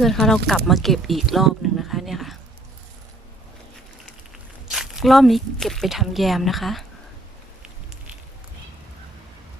พื่อนๆคะเรากลับมาเก็บอีกรอบหนึ่งนะคะ เนี่ยค่ะ รอบนี้เก็บไปทำแยมนะคะ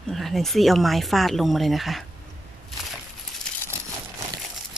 นะคะแนนซี่เอาไม้ฟาดลงมาเลยนะคะ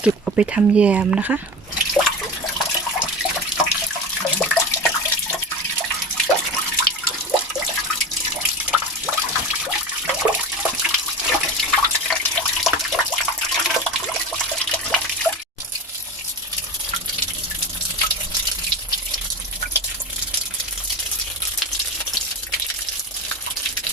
เก็บเอาไปทำแยมนะคะ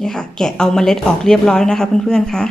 นี่ค่ะ แกะเอาเมล็ดออกเรียบร้อยแล้วนะคะ เพื่อนๆคะ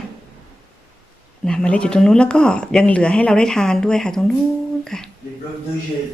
นะเมล็ดอยู่ตรงนู้นแล้วก็ยังเหลือให้เราได้ทานด้วยค่ะ ตรงนู้นค่ะ Les blocs de gel.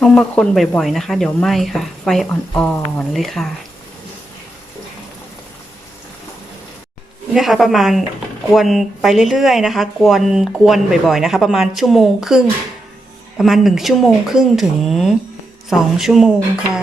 ต้องมาคนบ่อยๆนะคะ เดี๋ยวไหม้ค่ะ ไฟอ่อนๆเลยค่ะนี่ค่ะประมาณกวนไปเรื่อยๆนะคะ กวนกวนบ่อยๆนะคะ ประมาณชั่วโมงครึ่ง ประมาณหนึ่งชั่วโมงครึ่งถึงสองชั่วโมงค่ะ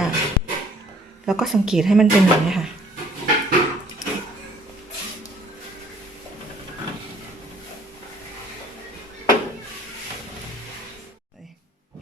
แล้วก็สังเกตให้มันเป็นแบบนี้ค่ะ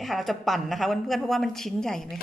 ค่ะเราจะปั่นนะคะเพื่อนๆเพราะว่ามันชิ้นใหญ่เลย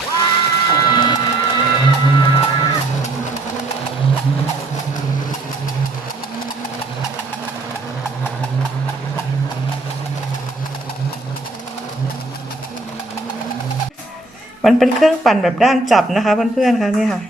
มันเป็นเครื่องปั่นแบบด้านจับนะคะ เพื่อนๆคะนี่ค่ะ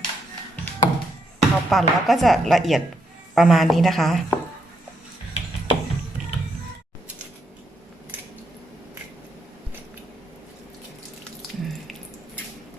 พอปั่นแล้วก็จะละเอียดประมาณนี้นะคะ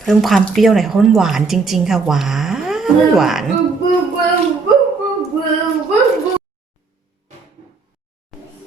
เพิ่มความเปรี้ยวหน่อยเพราะมันหวานจริง ๆ ค่ะหวานหวาน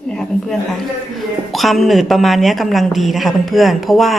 นะคะเพื่อนๆคะความหนืดประมาณเนี้ยกำลังดีนะคะเพื่อนๆเพราะว่า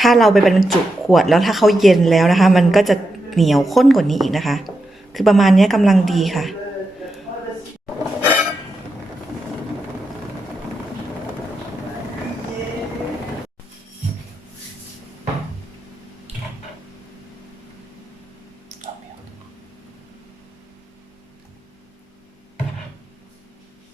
ถ้าเราไปบรรจุขวดแล้วถ้าเขาเย็นแล้วนะคะ มันก็จะเหนียวข้นกว่านี้อีกนะคะ คือประมาณเนี้ยกำลังดีค่ะ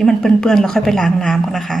ที่มันเปื้อนๆเราค่อยไปล้างน้ำก่อนนะคะ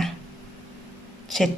เช็ด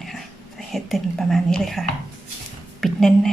นะคะใส่ให้เต็มประมาณนี้เลยค่ะ ปิดแน่นๆ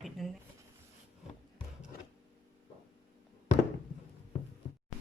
ปิดแน่นๆ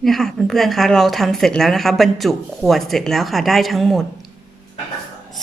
นี่ค่ะเพื่อนๆคะเราทำเสร็จแล้วนะคะ บรรจุขวดเสร็จแล้วค่ะ ได้ทั้งหมด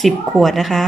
สิบขวดนะคะ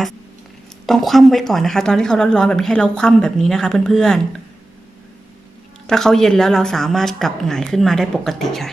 ต้องคว่ำไว้ก่อนนะคะ ตอนที่เขาร้อนๆแบบนี้ให้เราคว่ำแบบนี้นะคะ เพื่อนๆ ถ้าเขาเย็นแล้วเราสามารถกลับหงายขึ้นมาได้ปกติค่ะ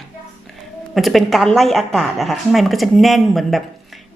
มันจะเป็นการไล่อากาศอะค่ะ ข้างในมันก็จะแน่นเหมือนแบบ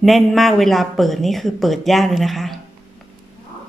แน่นมากเวลาเปิดนี่คือเปิดยากเลยนะคะ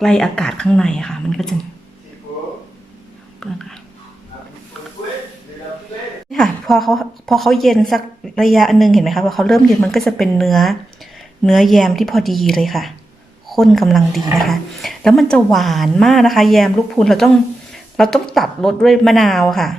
ไล่อากาศข้างในอะค่ะ มันก็จะค่ะนี่ค่ะ พอเขาพอเขาเย็นสักระยะหนึ่งเห็นไหมคะพอเขาเริ่มเย็นมันก็จะเป็นเนื้อ เนื้อแยมที่พอดีเลยค่ะข้นกำลังดีนะคะ แล้วมันจะหวานมากนะคะ แยมลูกพูนเราต้อง เราต้องตัดรสด้วยมะนาวค่ะ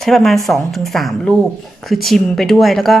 ใช้ประมาณสองถึงสามลูก คือชิมไปด้วยแล้วก็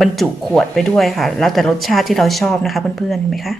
บรรจุขวดไปด้วยค่ะ แล้วแต่รสชาติที่เราชอบนะคะเพื่อนๆเห็นไหมคะ